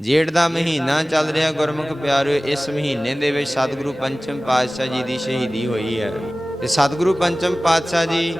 ਜੇਠ ਦਾ ਮਹੀਨਾ ਚੱਲ ਰਿਹਾ ਗੁਰਮੁਖ ਪਿਆਰਿਓ, ਇਸ ਮਹੀਨੇ ਦੇ ਵਿੱਚ ਸਤਿਗੁਰੂ ਪੰਚਮ ਪਾਤਸ਼ਾਹ ਜੀ ਦੀ ਸ਼ਹੀਦੀ ਹੋਈ ਹੈ। ਤੇ ਸਤਿਗੁਰੂ ਪੰਚਮ ਪਾਤਸ਼ਾਹ ਜੀ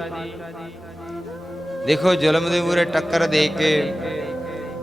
ਦੇਖੋ, ਜ਼ੁਲਮ ਦੇ ਮੂਰੇ ਟੱਕਰ ਦੇ ਕੇ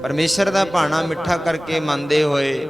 ਪਰਮੇਸ਼ਰ ਦਾ ਭਾਣਾ ਮਿੱਠਾ ਕਰਕੇ ਮੰਨਦੇ ਹੋਏ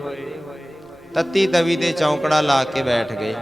ਤੱਤੀ ਤਵੀ ਤੇ ਚੌਂਕੜਾ ਲਾ ਕੇ ਬੈਠ ਗਏ।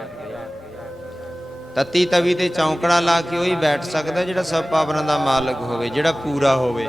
ਤੱਤੀ ਤਵੀ ਤੇ ਚੌਂਕੜਾ ਲਾ ਕੇ ਉਹੀ ਬੈਠ ਸਕਦਾ ਜਿਹੜਾ ਸਭ ਪਾਵਰਾਂ ਦਾ ਮਾਲਕ ਹੋਵੇ, ਜਿਹੜਾ ਪੂਰਾ ਹੋਵੇ।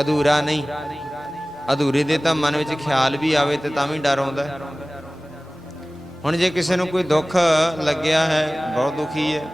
ਅਧੂਰਾ ਨਹੀਂ। ਅਧੂਰੇ ਦੇ ਤਾਂ ਮਨ ਵਿੱਚ ਖਿਆਲ ਵੀ ਆਵੇ ਤੇ ਤਾਂ ਵੀ ਡਰ ਆਉਂਦਾ ਹੁਣ ਜੇ ਕਿਸੇ ਨੂੰ ਕੋਈ ਦੁੱਖ ਲੱਗਿਆ ਹੈ, ਬਹੁਤ ਦੁਖੀ ਹੈ।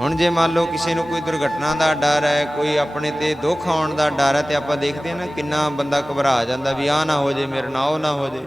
ਹੁਣ ਜੇ ਮੰਨ ਲਓ ਕਿਸੇ ਨੂੰ ਕੋਈ ਦੁਰਘਟਨਾ ਦਾ ਡਰ ਹੈ, ਕੋਈ ਆਪਣੇ ਤੇ ਦੁੱਖ ਆਉਣ ਦਾ ਡਰ ਹੈ ਤੇ ਆਪਾਂ ਦੇਖਦੇ ਹਾਂ ਨਾ ਕਿੰਨਾ ਬੰਦਾ ਘਬਰਾ ਜਾਂਦਾ ਵੀ ਆਹ ਨਾ ਹੋ ਜੇ, ਮੇਰੇ ਨਾਲ ਉਹ ਨਾ ਹੋ ਜੇ।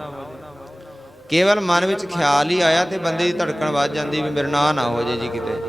ਕੇਵਲ ਮਨ ਵਿੱਚ ਖਿਆਲ ਹੀ ਆਇਆ ਤੇ ਬੰਦੇ ਦੀ ਧੜਕਣ ਵੱਧ ਜਾਂਦੀ ਵੀ ਮੇਰੇ ਨਾਲ ਆਹ ਨਾ ਹੋ ਜੇ ਜੀ ਕਿਤੇ।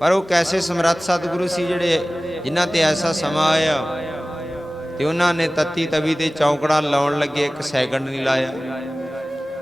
ਪਰ ਉਹ ਕੈਸੇ ਸਮਰੱਥ ਸਤਿਗੁਰੂ ਸੀ ਜਿਹੜੇ ਜਿਨ੍ਹਾਂ ਤੇ ਐਸਾ ਸਮਾਂ ਆਇਆ ਤੇ ਉਹਨਾਂ ਨੇ ਤੱਤੀ ਤਵੀ ਤੇ ਚੌਕੜਾ ਲਾਉਣ ਲੱਗੇ, ਇੱਕ ਸੈਕਿੰਡ ਨਹੀਂ ਲਾਇਆ।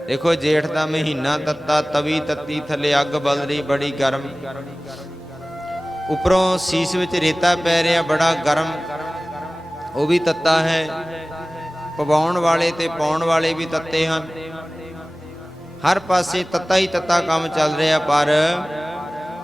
ਦੇਖੋ, ਜੇਠ ਦਾ ਮਹੀਨਾ ਤੱਤਾ, ਤਵੀ ਤੱਤੀ, ਥੱਲੇ ਅੱਗ ਬਲ ਰਹੀ, ਬੜੀ ਗਰਮ। ਉੱਪਰੋਂ ਸੀਸ ਵਿੱਚ ਰੇਤਾ ਪੈ ਰਿਹਾ, ਬੜਾ ਗਰਮ। ਉਹ ਵੀ ਤੱਤਾ ਹੈ। ਪਵਾਉਣ ਵਾਲੇ ਤੇ ਪਾਉਣ ਵਾਲੇ ਵੀ ਤੱਤੇ ਹਨ। ਹਰ ਪਾਸੇ ਤੱਤਾ ਹੀ ਤੱਤਾ ਕੰਮ ਚੱਲ ਰਿਹਾ, ਪਰ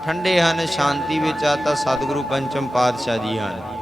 ਠੰਡੇ ਹਨ, ਸ਼ਾਂਤੀ ਵਿੱਚ ਆ ਤਾਂ ਸਤਿਗੁਰੂ ਪੰਚਮ ਪਾਤਸ਼ਾਹ ਜੀ ਹਨ।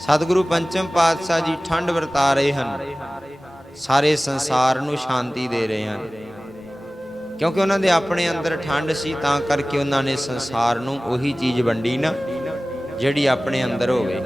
ਸਤਿਗੁਰੂ ਪੰਚਮ ਪਾਤਸ਼ਾਹ ਜੀ ਠੰਡ ਵਰਤਾ ਰਹੇ ਹਨ। ਸਾਰੇ ਸੰਸਾਰ ਨੂੰ ਸ਼ਾਂਤੀ ਦੇ ਰਹੇ ਹਨ। ਕਿਉਂਕਿ ਉਹਨਾਂ ਦੇ ਆਪਣੇ ਅੰਦਰ ਠੰਡ ਸੀ, ਤਾਂ ਕਰਕੇ ਉਹਨਾਂ ਨੇ ਸੰਸਾਰ ਨੂੰ ਉਹੀ ਚੀਜ਼ ਵੰਡੀ ਨਾ, ਜਿਹੜੀ ਆਪਣੇ ਅੰਦਰ ਹੋਵੇ।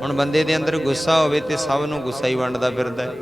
ਹੁਣ ਬੰਦੇ ਦੇ ਅੰਦਰ ਗੁੱਸਾ ਹੋਵੇ ਤੇ ਸਭ ਨੂੰ ਗੁੱਸਾ ਹੀ ਵੰਡਦਾ ਫਿਰਦਾ ਹੈ।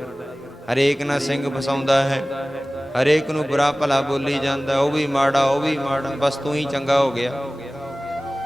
ਹਰੇਕ ਨਾਲ ਸਿੰਘ ਫਸਾਉਂਦਾ ਹੈ, ਹਰੇਕ ਨੂੰ ਬੁਰਾ ਭਲਾ ਬੋਲੀ ਜਾਂਦਾ, ਉਹ ਵੀ ਮਾੜਾ, ਉਹ ਵੀ ਮਾੜਾ, ਬਸ ਤੂੰ ਹੀ ਚੰਗਾ ਹੋ ਗਿਆ।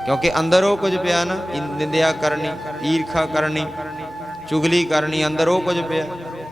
ਕਿਉਂਕਿ ਅੰਦਰ ਉਹ ਕੁਝ ਪਿਆ ਨਾ ਨਿੰਦਿਆ ਕਰਨੀ, ਈਰਖਾ ਕਰਨੀ, ਚੁਗਲੀ ਕਰਨੀ ਅੰਦਰ ਉਹ ਕੁਝ ਪਿਆ।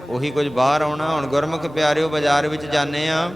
ਉਹੀ ਕੁਝ ਬਾਹਰ ਆਉਣਾ। ਹੁਣ ਗੁਰਮੁਖ ਪਿਆਰਿਓ, ਬਾਜ਼ਾਰ ਵਿੱਚ ਜਾਂਦੇ ਆ।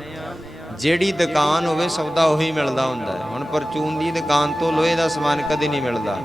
ਜਿਹੜੀ ਦੁਕਾਨ ਹੋਵੇ ਸੌਦਾ ਉਹੀ ਮਿਲਦਾ ਹੁੰਦਾ ਹੈ। ਹੁਣ ਪਰਚੂਨ ਦੀ ਦੁਕਾਨ ਤੋਂ ਲੋਹੇ ਦਾ ਸਮਾਨ ਕਦੇ ਨਹੀਂ ਮਿਲਦਾ।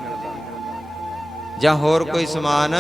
ਜਾਂ ਹੋਰ ਕੋਈ ਸਮਾਨ,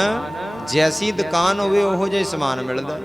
ਜੈਸੀ ਦੁਕਾਨ ਹੋਵੇ, ਉਹੋ ਜਿਹਾ ਸਮਾਨ ਮਿਲਦਾ।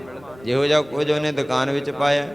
ਜਿਹੋ ਜਿਹਾ ਕੁਝ ਉਹਨੇ ਦੁਕਾਨ ਵਿੱਚ ਪਾਇਆ।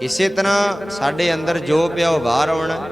ਇਸੇ ਤਰ੍ਹਾਂ ਸਾਡੇ ਅੰਦਰ ਜੋ ਪਿਆ, ਉਹ ਬਾਹਰ ਆਉਣਾ।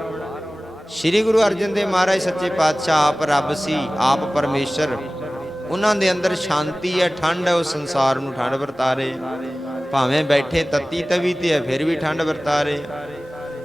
ਸ੍ਰੀ ਗੁਰੂ ਅਰਜਨ ਦੇਵ ਮਹਾਰਾਜ ਸੱਚੇ ਪਾਤਸ਼ਾਹ ਆਪ ਰੱਬ ਸੀ, ਆਪ ਪਰਮੇਸ਼ਰ। ਉਹਨਾਂ ਦੇ ਅੰਦਰ ਸ਼ਾਂਤੀ ਹੈ, ਠੰਡ ਹੈ, ਉਹ ਸੰਸਾਰ ਨੂੰ ਠੰਡ ਵਰਤਾ ਰਹੇ ਭਾਵੇਂ ਬੈਠੇ ਤੱਤੀ ਤਵੀ ਤੇ ਹੈ, ਫਿਰ ਵੀ ਠੰਡ ਵਰਤਾ ਰਹੇ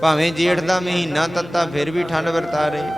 ਭਾਵੇਂ ਜੇਠ ਦਾ ਮਹੀਨਾ ਤੱਤਾ, ਫਿਰ ਵੀ ਠੰਡ ਵਰਤਾ ਰਹੇ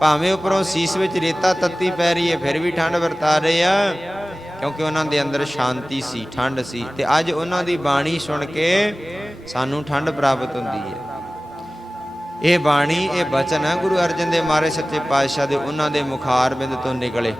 ਭਾਵੇਂ ਉੱਪਰੋਂ ਸੀਸ ਵਿੱਚ ਰੇਤਾ ਤੱਤੀ ਪੈ ਰਹੀ ਹੈ, ਫਿਰ ਵੀ ਠੰਡ ਵਰਤਾ ਰਹੇ ਆ। ਕਿਉਂਕਿ ਉਹਨਾਂ ਦੇ ਅੰਦਰ ਸ਼ਾਂਤੀ ਸੀ, ਠੰਡ ਸੀ। ਤੇ ਅੱਜ ਉਹਨਾਂ ਦੀ ਬਾਣੀ ਸੁਣ ਕੇ ਸਾਨੂੰ ਠੰਡ ਪ੍ਰਾਪਤ ਹੁੰਦੀ ਹੈ। ਇਹ ਬਾਣੀ, ਇਹ ਬਚਨ ਹੈ। ਗੁਰੂ ਅਰਜਨ ਦੇ ਮਹਾਰਾਜ ਸੱਚੇ ਪਾਤਸ਼ਾਹ ਦੇ ਉਹਨਾਂ ਦੇ ਮੁਖਾਰ ਬਿੰਦ ਤੋਂ ਨਿਕਲੇ।